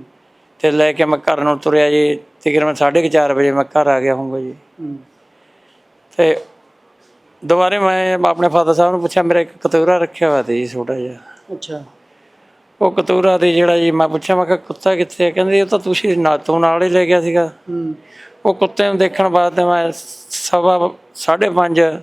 ਤੇ ਲੈ ਕੇ ਮੈਂ ਘਰ ਨੂੰ ਤੁਰਿਆ ਜੀ। ਤਕਰੀਬਨ 4:30 ਵਜੇ ਮੈਂ ਘਰ ਆ ਗਿਆ ਹੋਊਗਾ ਜੀ। ਤੇ ਦੁਬਾਰੇ ਮੈਂ ਆਪਣੇ ਫਾਦਰ ਸਾਹਿਬ ਨੂੰ ਪੁੱਛਿਆ ਮੇਰਾ ਇੱਕ ਕਤੂਰਾ ਰੱਖਿਆ ਹੋਇਆ ਤੇ ਜੀ ਛੋਟਾ ਜਿਹਾ। ਅੱਛਾ। ਉਹ ਕਤੂਰਾ ਤੇ ਜਿਹੜਾ ਜੀ ਮੈਂ ਪੁੱਛਿਆ ਮੈਂ ਕਿਹਾ ਕੁੱਤਾ ਕਿੱਥੇ ਹੈ ਕਹਿੰਦੇ ਇਹ ਤਾਂ ਤੁਸੀਂ ਨਾ ਤੋਂ ਨਾਲ ਹੀ ਲੈ ਗਿਆ ਸੀਗਾ। ਹੂੰ। ਉਹ ਕੁੱਤੇ ਨੂੰ ਦੇਖਣ ਬਾਅਦ ਮੈਂ ਸਵਾ 5:30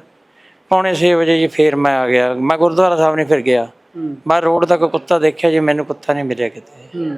ਪੌਣੇ 6 ਵਜੇ ਜੀ ਫੇਰ ਮੈਂ ਆ ਗਿਆ। ਮੈਂ ਗੁਰਦੁਆਰਾ ਸਾਹਿਬ ਨਹੀਂ ਫਿਰ ਗਿਆ। ਮੈਂ ਰੋਡ ਤੱਕ ਕੁੱਤਾ ਦੇਖਿਆ ਜੀ ਮੈਨੂੰ ਕੁੱਤਾ ਨਹੀਂ ਮਿਲਿਆ ਕਿਤੇ।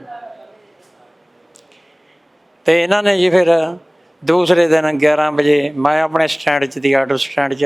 ਤੇ ਇਹਨਾਂ ਨੇ ਜੀ ਫਿਰ ਦੂਸਰੇ ਦਿਨ 11 ਵਜੇ ਮੈਂ ਆਪਣੇ ਸਟੈਂਡ 'ਚ ਦੀ ਆਟੋ ਸਟੈਂਡ 'ਚ।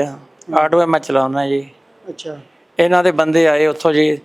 ਆਟੋ ਮੈਂ ਚਲਾਉਣਾ ਜੀ। ਅੱਛਾ। ਇਹਨਾਂ ਦੇ ਬੰਦੇ ਆਏ ਉੱਥੋਂ ਜੀ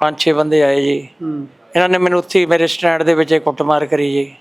ਪੰਜ ਛੇ ਬੰਦੇ ਆਏ ਜੀ। ਇਹਨਾਂ ਨੇ ਮੈਨੂੰ ਉੱਥੇ ਮੇਰੇ ਸਟੈਂਡ ਦੇ ਵਿੱਚ ਕੁੱਟਮਾਰ ਕਰੀ ਜੀ।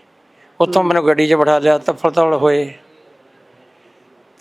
ਉੱਥੋਂ ਮੈਨੂੰ ਗੱਡੀ 'ਚ ਬਿਠਾ ਲਿਆ ਤਫੜ ਤਫੜ ਹੋਏ।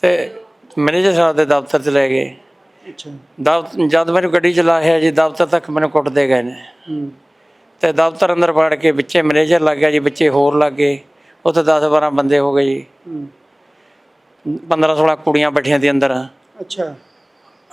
ਤੇ ਮੈਨੇਜਰ ਸਾਹਿਬ ਦੇ ਦਫ਼ਤਰ 'ਚ ਲੈ ਗਏ। ਅੱਛਾ। ਜਦ ਮੈਨੂੰ ਗੱਡੀ 'ਚ ਲਾਇਆ ਜੀ ਦਫ਼ਤਰ ਤੱਕ ਮੈਨੂੰ ਕੁੱਟਦੇ ਗਏ ਨੇ। ਤੇ ਦਫ਼ਤਰ ਅੰਦਰ ਵੜ ਕੇ ਵਿੱਚੇ ਮੈਨੇਜਰ ਲੱਗ ਗਿਆ ਜੀ ਵਿੱਚੇ ਹੋਰ ਲੱਗ ਗਏ। ਉੱਥੇ 10 12 ਬੰਦੇ ਹੋ ਗਏ ਜੀ। ਹੂੰ। 15 16 ਕੁੜੀਆਂ ਬੈਠੀਆਂ ਦੀ ਅੰਦਰ। ਅੱਛਾ।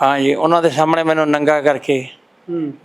ਹਾਂ ਜੀ ਉਹਨਾਂ ਦੇ ਸਾਹਮਣੇ ਮੈਨੂੰ ਨੰਗਾ ਕਰਕੇ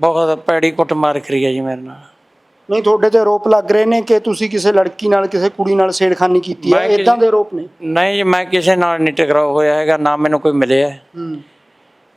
ਬਹੁਤ ਪੈੜੀ ਕੁੱਟਮਾਰ ਕਰੀ ਹੈ ਜੀ ਮੇਰੇ ਨਾਲ। ਨਹੀਂ ਤੁਹਾਡੇ ਤੇ ਆਰੋਪ ਲੱਗ ਰਹੇ ਨੇ ਕਿ ਤੁਸੀਂ ਕਿਸੇ ਲੜਕੀ ਨਾਲ ਕਿਸੇ ਕੁੜੀ ਨਾਲ ਛੇੜਖਾਨੀ ਕੀਤੀ ਹੈ? ਮੈਂ ਇਦਾਂ ਦੇ ਆਰੋਪ ਨੇ? ਨਹੀਂ ਜੀ ਮੈਂ ਕਿਸੇ ਨਾਲ ਨਹੀਂ ਟਕਰਾਅ ਹੋਇਆ ਹੈਗਾ ਨਾ ਮੈਨੂੰ ਕੋਈ ਮਿਲਿਆ। ਹੂੰ।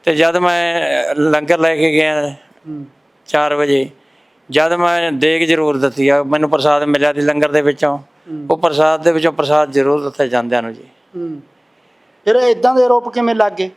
ਤੇ ਜਦ ਮੈਂ ਲੰਗਰ ਲੈ ਕੇ ਗਿਆ ਹੂੰ। 4 ਵਜੇ ਜਦ ਮੈਂ ਦੇਗ ਜ਼ਰੂਰ ਦਿੱਤੀ ਆ ਮੈਨੂੰ ਪ੍ਰਸਾਦ ਮਿਲਿਆ ਸੀ ਲੰਗਰ ਦੇ ਵਿੱਚੋਂ। ਉਹ ਪ੍ਰਸਾਦ ਦੇ ਵਿੱਚੋਂ ਪ੍ਰਸਾਦ ਜ਼ਰੂਰ ਦਿੱਤੇ ਜਾਂਦਿਆਂ ਨੂੰ ਜੀ। ਹੂੰ। ਫਿਰ ਇਦਾਂ ਦੇ ਆਰੋਪ ਕਿਵੇਂ ਲੱਗ ਗਏ?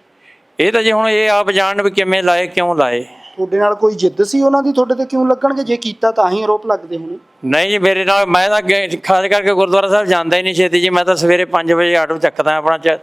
ਇਹ ਤਾਂ ਜੀ ਹੁਣ ਇਹ ਆਪ ਜਾਣਨ ਵੀ ਕਿਵੇਂ ਲਾਏ ਕਿਉਂ ਲਾਏ? ਤੁਹਾਡੇ ਨਾਲ ਕੋਈ ਜਿੱਦ ਸੀ ਉਹਨਾਂ ਦੀ? ਤੁਹਾਡੇ ਤੇ ਕਿਉਂ ਲੱਗਣਗੇ? ਜੇ ਕੀਤਾ ਤਾਂ ਹੀ ਆਰੋਪ ਲੱਗਦੇ ਹੋਣੇ। ਨਹੀਂ ਜੀ ਮੇਰੇ ਨਾਲ ਮੈਂ ਤਾਂ ਅੱਗੇ ਖਾਸ ਕਰਕੇ ਗੁਰਦੁਆਰਾ ਸਾਹਿਬ ਜਾਂਦਾ ਹੀ ਨਹੀਂ ਛੇਤੀ ਜੀ। ਮੈਂ ਤਾਂ ਸਵੇਰੇ 5 ਵਜੇ ਆਟੋ ਚੱਕਦਾ ਆਪਣਾ ਚ।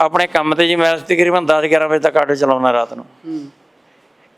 ਆਪਣੇ ਕੰਮ ਤੇ ਜੀ ਮੈਂ ਤਕਰੀਬਨ 10 11 ਵਜੇ ਤੱਕ ਆਟੋ ਚਲਾਉਣਾ ਰਾਤ ਨੂੰ।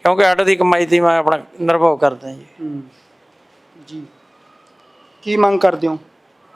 ਕਿਉਂਕਿ ਆਟੋ ਦੀ ਕਮਾਈ ਤੇ ਮੈਂ ਆਪਣਾ ਨਿਰਭਰ ਕਰਦਾ ਜੀ। ਕੀ ਮੰਗ ਕਰਦੇ ਹੋ?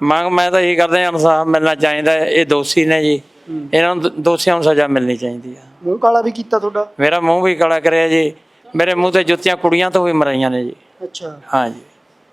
ਮੰਗ ਮੈਂ ਤਾਂ ਇਹ ਕਰਦਾ ਇਨਸਾਫ ਮਿਲਣਾ ਚਾਹੀਦਾ। ਇਹ ਦੋਸ਼ੀ ਨੇ ਜੀ। ਇਹਨਾਂ ਨੂੰ ਦੋਸ਼ੀਆਂ ਨੂੰ ਸਜ਼ਾ ਮਿਲਣੀ ਚਾਹੀਦੀ ਆ। ਮੂੰਹ ਕਾਲਾ ਵੀ ਕੀਤਾ ਤੁਹਾਡਾ? ਮੇਰਾ ਮੂੰਹ ਵੀ ਕਾਲਾ ਕਰਿਆ ਜੀ। ਮੇਰੇ ਮੂੰਹ ਤੇ ਜੁੱਤੀਆਂ ਕੁੜੀਆਂ ਤੋਂ ਵੀ ਮਰਾਈਆਂ ਨੇ ਜੀ। ਅੱਛਾ। ਹਾਂ ਜੀ।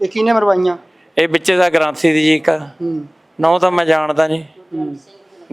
ਇਹ ਕਿਹਨੇ ਮਰਵਾਈਆਂ? ਇਹ ਵਿੱਚੇ ਦਾ ਗ੍ਰਾਂਥੀ ਦੀ ਜੀ ਇੱਕ। ਹੂੰ। ਨਾਂ ਤਾਂ ਮੈਂ ਜਾਣਦਾ ਨਹੀਂ। ਹੂੰ।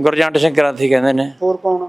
ਗੁਰਜੰਟ ਸਿੰਘ ਗ੍ਰਾਂਥੀ ਕਹਿੰਦੇ ਨੇ। ਹੋਰ ਕੌਣ?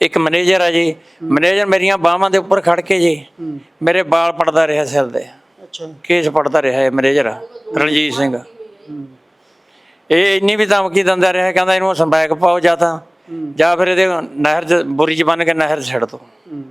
ਇੱਕ ਮੈਨੇਜਰ ਆ ਜੀ। ਮੈਨੇਜਰ ਮੇਰੀਆਂ ਬਾਹਾਂ ਦੇ ਉੱਪਰ ਖੜ ਕੇ ਜੀ। ਹੂੰ। ਮੇਰੇ ਵਾਲ ਪੜਦਾ ਰਿਹਾ ਸਿਰ ਦੇ। ਅੱਛਾ। ਕੇਸ ਪੜਦਾ ਰਿਹਾ ਇਹ ਮੈਨੇਜਰ ਰਣਜੀਤ ਸਿੰਘ। ਹੂੰ। ਇਹ ਇੰਨੀ ਵੀ ਧਮਕੀ ਦਿੰਦਾ ਰਿਹਾ ਕਹਿੰਦਾ ਇਹਨੂੰ ਸੰਬੈਕ ਪਾਓ ਜਾਂ ਤਾਂ। ਹੂੰ। ਜਾਂ ਫਿਰ ਇਹਦੇ ਨਹਿਰ 'ਚ ਬੁਰੀ ਚ ਬੰਨ ਕੇ ਨਹਿਰ 'ਚ ਛੱਡ ਦੋ। ਹੂੰ।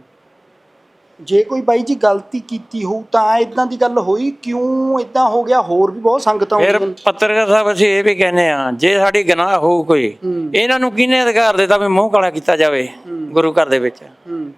ਜੇ ਕੋਈ ਬਾਈ ਜੀ ਗਲਤੀ ਕੀਤੀ ਹੋਊ ਤਾਂ ਇਦਾਂ ਦੀ ਗੱਲ ਹੋਈ? ਕਿਉਂ ਇਦਾਂ ਹੋ ਗਿਆ? ਹੋਰ ਵੀ ਬਹੁਤ ਸੰਗਤਾਂ ਫਿਰ ਪੱਤਰਕਾਰ ਸਾਹਿਬ ਅਸੀਂ ਇਹ ਵੀ ਕਹਿੰਦੇ ਆ ਜੇ ਸਾਡੀ ਗੁਨਾਹ ਹੋਊ ਕੋਈ ਹੂੰ। ਇਹਨਾਂ ਨੂੰ ਕਿਹਨੇ ਅਧਿਕਾਰ ਦਿੱਤਾ ਵੀ ਮੂੰਹ ਕਾਲਾ ਕੀਤਾ ਜਾਵੇ ਗੁਰੂ ਘਰ ਦੇ ਵਿੱਚ? ਹੂੰ।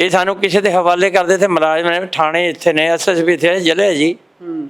ਇਹ ਸਾਨੂੰ ਕਿਸੇ ਦੇ ਹਵਾਲੇ ਕਰਦੇ ਤੇ ਮੁਲਾਜ਼ਮ ਨੇ ਥਾਣੇ ਇੱਥੇ ਨੇ ਐਸਐਸਪੀ ਇੱਥੇ ਜ਼ਿਲ੍ਹੇ ਜੀ। ਹੂੰ।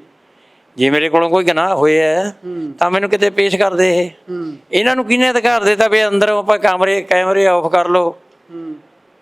ਜੇ ਮੇਰੇ ਕੋਲੋਂ ਕੋਈ ਗੁਨਾਹ ਹੋਇਆ ਹੈ, ਹੂੰ। ਤਾਂ ਮੈਨੂੰ ਕਿਤੇ ਪੇਸ਼ ਕਰਦੇ ਇਹ। ਹੂੰ। ਇਹਨਾਂ ਨੂੰ ਕਿਹਨੇ ਅਧਿਕਾਰ ਦਿੱਤਾ ਵੀ ਅੰਦਰ ਆਪਾਂ ਕਮਰੇ ਕੈਮਰੇ ਆਫ ਕਰ ਲਓ?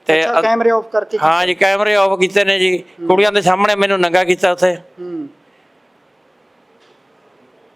ਤੇ ਅੱਛਾ ਕੈਮਰੇ ਆਫ ਕਰਕੇ ਹਾਂ ਜੀ ਕੈਮਰੇ ਆਫ ਕੀਤੇ ਨੇ ਜੀ। ਕੁੜੀਆਂ ਦੇ ਸਾਹਮਣੇ ਮੈਨੂੰ ਨੰਗਾ ਕੀਤਾ ਉੱਥੇ। ਹੂੰ।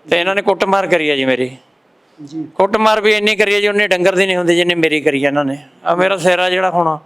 ਤੇ ਇਹਨਾਂ ਨੇ ਕੁੱਟਮਾਰ ਕਰੀ ਹੈ ਜੀ ਮੇਰੀ। ਜੀ। ਕੁੱਟਮਾਰ ਵੀ ਇੰਨੀ ਕਰੀ ਹੈ ਜੀ ਉਹਨੇ ਡੰਗਰ ਦੀ ਨਹੀਂ ਹੁੰਦੀ ਜਿੰਨੀ ਮੇਰੀ ਕਰੀ ਹੈ ਇਹਨਾਂ ਨੇ। ਆ ਮੇਰਾ ਸਿਰਾ ਜਿਹੜਾ ਹੁਣ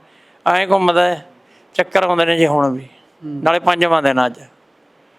ਐਂ ਘੁੰਮਦਾ ਹੈ। ਚੱਕਰ ਆਉਂਦੇ ਨੇ ਜੀ ਹੁਣ ਵੀ। ਨਾਲੇ ਪੰਜਵਾਂ ਦਿਨ ਅੱਜ।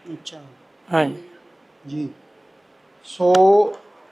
ਅੱਛਾ। ਹਾਂਜੀ ਜੀ। ਸੋ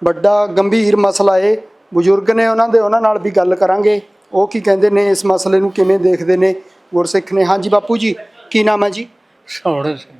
ਵੱਡਾ ਗੰਭੀਰ ਮਸਲਾ ਏ ਬਜ਼ੁਰਗ ਨੇ ਉਹਨਾਂ ਦੇ ਉਹਨਾਂ ਨਾਲ ਵੀ ਗੱਲ ਕਰਾਂਗੇ। ਉਹ ਕੀ ਕਹਿੰਦੇ ਨੇ ਇਸ ਮਸਲੇ ਨੂੰ ਕਿਵੇਂ ਦੇਖਦੇ ਨੇ ਗੁਰਸਿੱਖ ਨੇ? ਹਾਂਜੀ ਬਾਪੂ ਜੀ ਕੀ ਨਾਮ ਹੈ ਜੀ? ਸੋਹਣ ਸਿੰਘ।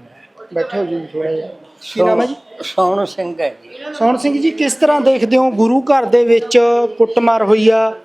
ਬੈਠੇ ਜੀ ਥੋੜਾ ਜਿਹਾ। ਕੀ ਨਾਮ ਹੈ ਜੀ? ਸੋਹਣ ਸਿੰਘ ਹੈ ਜੀ। ਸੋਹਣ ਸਿੰਘ ਜੀ ਕਿਸ ਤਰ੍ਹਾਂ ਦੇਖਦੇ ਹੋ ਗੁਰੂ ਘਰ ਦੇ ਵਿੱਚ ਕੁੱਟਮਾਰ ਹੋਈ ਆ?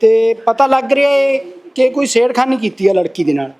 ਤੇ ਪਤਾ ਲੱਗ ਰਿਹਾ ਏ ਕਿ ਕੋਈ ਛੇੜਖਾਨੀ ਕੀਤੀ ਆ ਲੜਕੀ ਦੇ ਨਾਲ?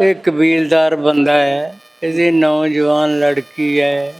ਇਹ ਕਬੀਲਦਾਰ ਬੰਦਾ ਹੈ ਇਹਦੀ ਨੌਜਵਾਨ ਲੜਕੀ ਹੈ।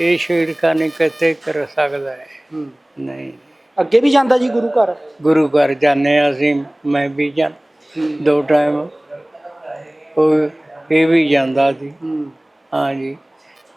ਇਹ ਛੇੜਖਾਨੀ ਕਿਤੇ ਕਰ ਸਕਦਾ ਹੂੰ। ਨਹੀਂ। ਅੱਗੇ ਵੀ ਜਾਂਦਾ ਜੀ ਗੁਰੂ ਘਰ? ਗੁਰੂ ਘਰ ਜਾਂਦੇ ਹਾਂ ਅਸੀਂ ਮੈਂ ਵੀ ਜਾਂ ਦੋ ਟਾਈਮ ਉਹ ਇਹ ਵੀ ਜਾਂਦਾ ਸੀ। ਹੂੰ। ਹਾਂ ਜੀ।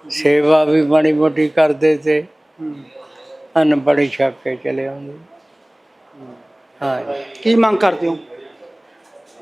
ਸੇਵਾ ਵੀ ਬੜੀ ਮੋਟੀ ਕਰਦੇ ਤੇ। ਅਨਪੜ੍ਹ ਛੱਕ ਕੇ ਚਲੇ ਆਉਂਦੇ। ਹਾਂ ਜੀ। ਕੀ ਮੰਗ ਕਰਦੇ ਹੋ?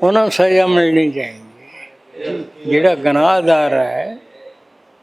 ਉਹਨਾਂ ਨੂੰ ਸਜ਼ਾ ਮਿਲਣੀ ਚਾਹੀਦੀ ਜਿਹੜਾ ਗੁਨਾਹਗਾਰ ਹੈ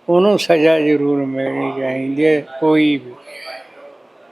ਉਹਨੂੰ ਸਜ਼ਾ ਜ਼ਰੂਰ ਮਿਲਣੀ ਚਾਹੀਦੀ ਹੈ ਕੋਈ ਵੀ।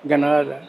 ਗੁਨਾਹਗਾਰ।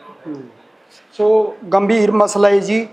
ਸੋ ਗੰਭੀਰ ਮਸਲਾ ਹੈ ਜੀ,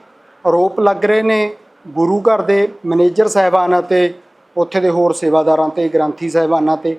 ਆਰੋਪ ਲੱਗ ਰਹੇ ਨੇ ਗੁਰੂ ਘਰ ਦੇ ਮੈਨੇਜਰ ਸਾਹਿਬਾਨ ਅਤੇ ਉੱਥੇ ਦੇ ਹੋਰ ਸੇਵਾਦਾਰਾਂ ਤੇ, ਗ੍ਰੰਥੀ ਸਾਹਿਬਾਨਾਂ ਤੇ।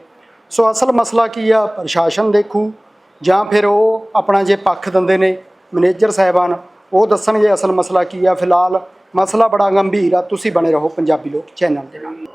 ਸੋ ਅਸਲ ਮਸਲਾ ਕੀ ਆ, ਪ੍ਰਸ਼ਾਸਨ ਦੇਖੂ, ਜਾਂ ਫਿਰ ਉਹ ਆਪਣਾ ਜੇ ਪੱਖ ਦਿੰਦੇ ਨੇ ਮੈਨੇਜਰ ਸਾਹਿਬਾਨ, ਉਹ ਦੱਸਣਗੇ ਅਸਲ ਮਸਲਾ ਕੀ ਆ। ਫਿਲਹਾਲ ਮਸਲਾ ਬੜਾ ਗੰਭੀਰ ਆ, ਤੁਸੀਂ ਬਣੇ ਰਹੋ ਪੰਜਾਬੀ ਲੋਕ ਚੈਨਲ ਦੇ ਨਾਲ।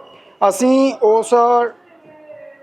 ਅਸੀਂ ਉਸ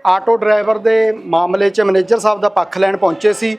ਆਟੋ ਡਰਾਈਵਰ ਦੇ ਮਾਮਲੇ 'ਚ ਮੈਨੇਜਰ ਸਾਹਿਬ ਦਾ ਪੱਖ ਲੈਣ ਪਹੁੰਚੇ ਸੀ।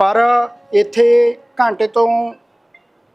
ਪਰ ਇੱਥੇ ਘੰਟੇ ਤੋਂ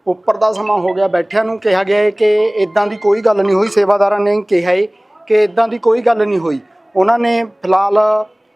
ਉੱਪਰ ਦਾ ਸਮਾਂ ਹੋ ਗਿਆ ਬੈਠਿਆਂ ਨੂੰ। ਕਿਹਾ ਗਿਆ ਹੈ ਕਿ ਇਦਾਂ ਦੀ ਕੋਈ ਗੱਲ ਨਹੀਂ ਹੋਈ। ਸੇਵਾਦਾਰਾਂ ਨੇ ਕਿਹਾ ਹੈ ਕਿ ਇਦਾਂ ਦੀ ਕੋਈ ਗੱਲ ਨਹੀਂ ਹੋਈ। ਉਹਨਾਂ ਨੇ ਫਿਲਹਾਲ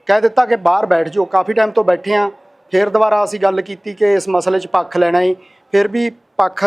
ਕਹਿ ਦਿੱਤਾ ਕਿ ਬਾਹਰ ਬੈਠ ਜਾਓ। ਕਾਫੀ ਟਾਈਮ ਤੋਂ ਬੈਠੇ ਆ ਫਿਰ ਦੁਬਾਰਾ ਅਸੀਂ ਗੱਲ ਕੀਤੀ ਕਿ ਇਸ ਮਸਲੇ 'ਚ ਪੱਖ ਲੈਣਾ ਹੈ। ਫਿਰ ਵੀ ਪੱਖ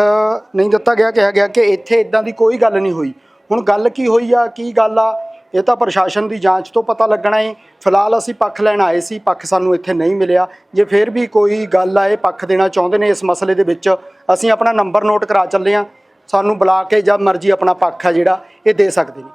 ਨਹੀਂ ਦਿੱਤਾ ਗਿਆ। ਕਿਹਾ ਗਿਆ ਕਿ ਇੱਥੇ ਇਦਾਂ ਦੀ ਕੋਈ ਗੱਲ ਨਹੀਂ ਹੋਈ। ਹੁਣ ਗੱਲ ਕੀ ਹੋਈ ਆ, ਕੀ ਗੱਲ ਆ? ਇਹ ਤਾਂ ਪ੍ਰਸ਼ਾਸਨ ਦੀ ਜਾਂਚ ਤੋਂ ਪਤਾ ਲੱਗਣਾ ਹੈ ਫਿਲਹਾਲ ਅਸੀਂ ਪੱਖ ਲੈਣ ਆਏ ਸੀ, ਪੱਖ ਸਾਨੂੰ ਇੱਥੇ ਨਹੀਂ ਮਿਲਿਆ। ਜੇ ਫਿਰ ਵੀ ਕੋਈ ਗੱਲ ਆਏ ਪੱਖ ਦੇਣਾ ਚਾਹੁੰਦੇ ਨੇ ਇਸ ਮਸਲੇ ਦੇ ਵਿੱਚ, ਅਸੀਂ ਆਪਣਾ ਨੰਬਰ ਨੋਟ ਕਰਾ ਚੱਲੇ ਹਾਂ। ਸਾਨੂੰ ਬੁਲਾ ਕੇ ਜਦ ਮਰਜ਼ੀ ਆਪਣਾ ਪੱਖ ਹੈ ਜਿਹੜਾ, ਇਹ ਦੇ ਸਕਦੇ ਨੇ।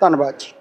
ਧੰਨਵਾਦ ਜੀ।